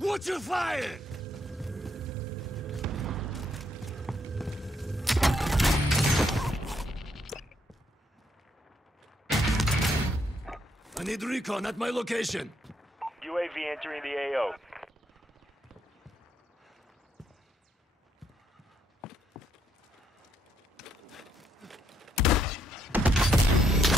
Watch your fire! I need recon at my location. UAV entering the AO.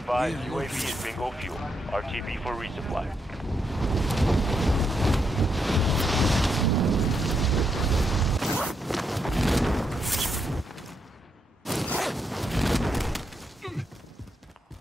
Advised, UAV is bingo fuel. RTB for resupply.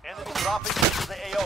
Enemy dropping into the AO.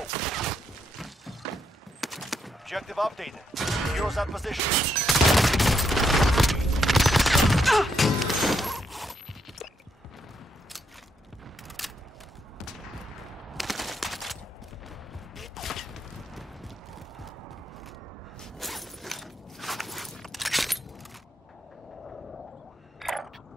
Objective updated. Heroes at position.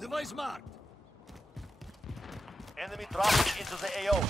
Device marked. Enemy dropping into the AO.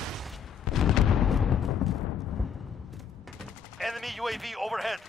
Enemy UAV overhead.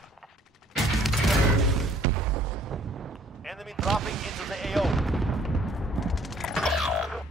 Enemy dropping into the AO.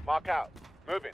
Mark out. Moving.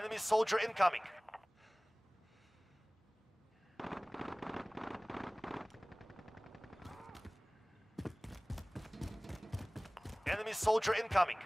Enemy soldier incoming. Enemy soldier incoming.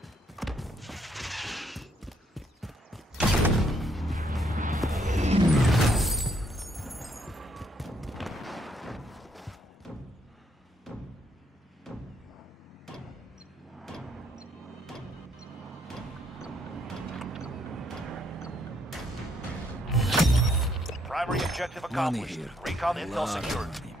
Primary objective accomplished. Recon intel secured. money.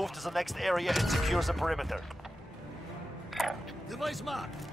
Move to the next area and secure the perimeter. Device marked.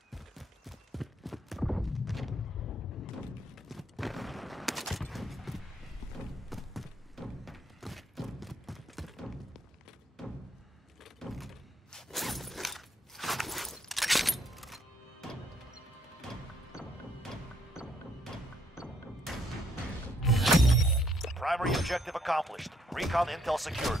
Primary objective accomplished. Recon intel secured.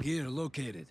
Gear located.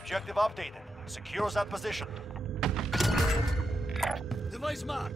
Objective updated. Secures that position. Device marked.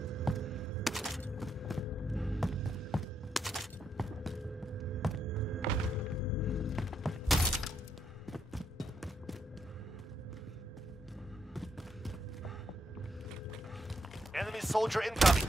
Enemy soldier incoming.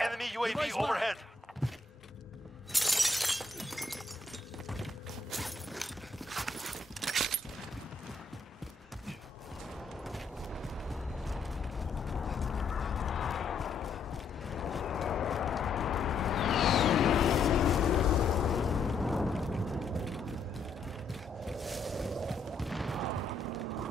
Enemy UAV Device marked. overhead.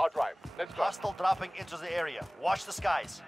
I'll drive. Let's go. Hostile dropping into the area. Watch the skies.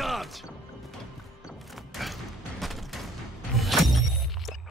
Charge.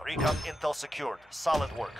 Recon intel secured. Solid work.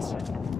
Watch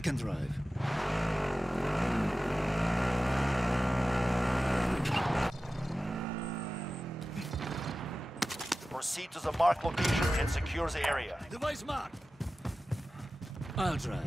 I can drive. Proceed to the marked location and secure the area. Device marked. I'll drive.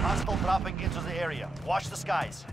Hostile dropping into the area. Watch the skies.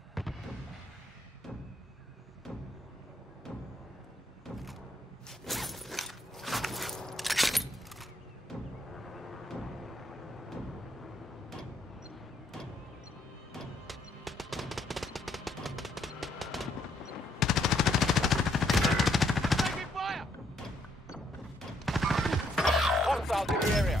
Hostiles in the area.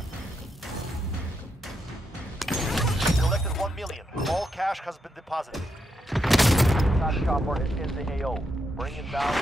Collected 1 million. All cash has been deposited. Top chopper is in the AO. Bring him down.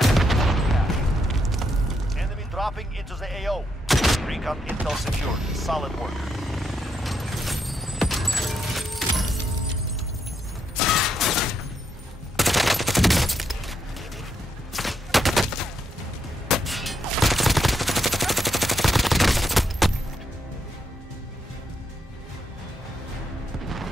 Cash. Enemy dropping into the AO. Recon intel secured. Solid work.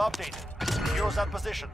Updated. Secure that position.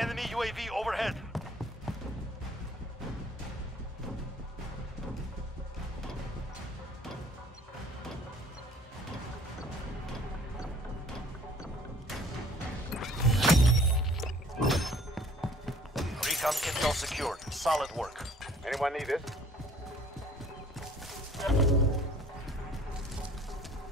Enemy UAV overhead.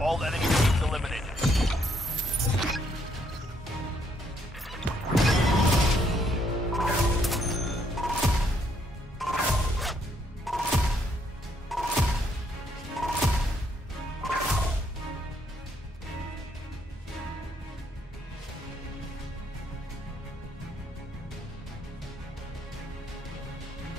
All enemy teams eliminated.